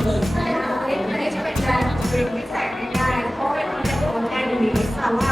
อันนี้จะเป็นการดริงที่ใส่ง่ายๆเพราะเป็นคนที่โดนแกล้งดีแต่ว่า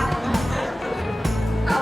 เอา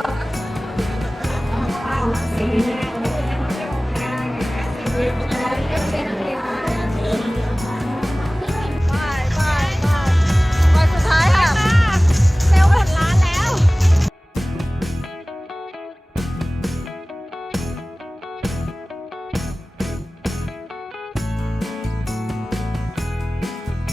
เอาสีแดงง่ายๆแค่สีดำแล้วก็เช่นเดียวกัน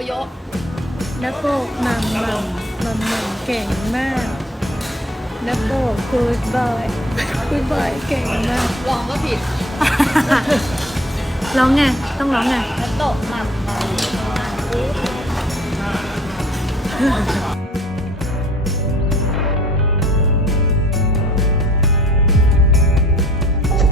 โยโย่นักโกกมัมมัมมัมมัมเก่งมากนักโกกกูดบอยกูดบอยเก่งมากลองก็ผิดร้องไง ต้องร้องไงแล้วตกหมักหมัก